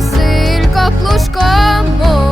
Василько плужком.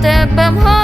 тебе мга.